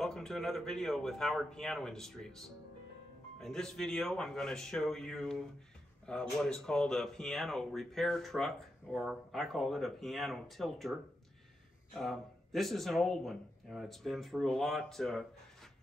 Welcome to another video with Howard Piano Industries. In this video I'm going to show you uh, what is called a piano repair truck or I call it a piano tilter. Uh, this is an old one. Uh, it's been through a lot. Uh,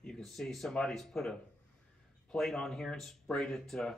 you can see somebody's put a plate on here and sprayed it uh,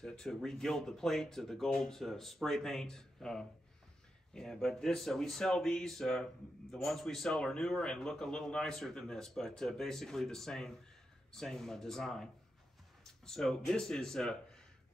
to, to regild the plate to the gold uh, spray paint. Yeah, but this, uh, we sell these, uh, the ones we sell are newer and look a little nicer than this, but uh, basically the same, same uh, design. So this is uh,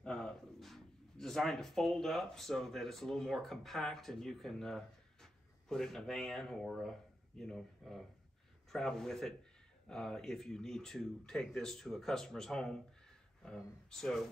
uh, designed to fold up so that it's a little more compact and you can put it in a van or, you know, travel with it if you need to take this to a customer's home. Um, so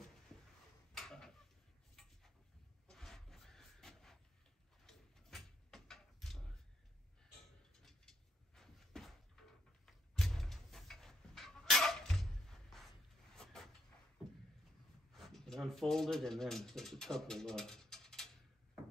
unfolded and then there's a couple uh,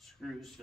screws to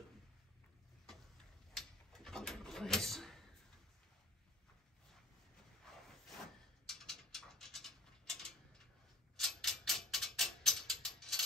put in place.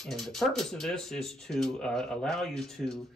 And the purpose of this is to uh, allow you to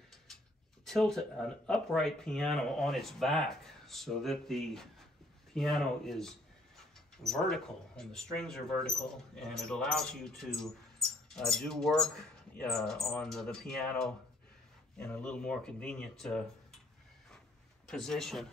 tilt an upright piano on its back so that the piano is vertical and the strings are vertical and it allows you to uh, do work uh, on the, the, piano in a little more convenient uh, position.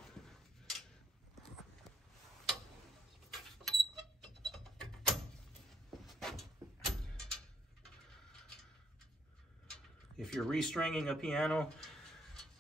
If you're restringing a piano,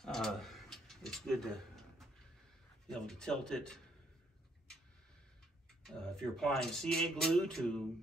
uh, it's good to be able to tilt it uh, if you're applying CA glue to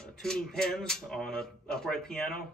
uh, tuning pins on an upright piano,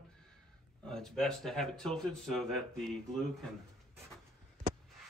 uh, it's best to have it tilted so that the glue can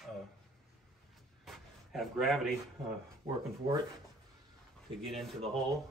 uh, have gravity uh, working for it to get into the hole.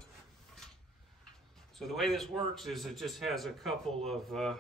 So the way this works is it just has a couple of uh,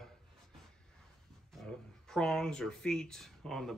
prongs or feet on the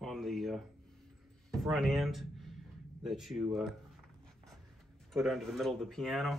on the front end that you uh, put under the middle of the piano.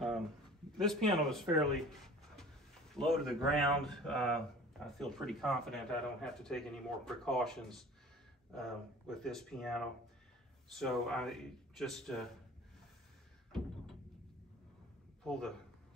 Um, this piano is fairly low to the ground. Uh, I feel pretty confident I don't have to take any more precautions uh, with this piano. So I just uh, pull the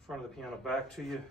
front of the piano back to you.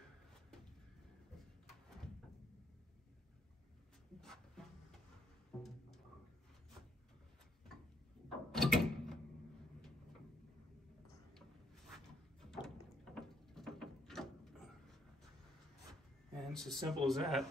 It's as simple as that.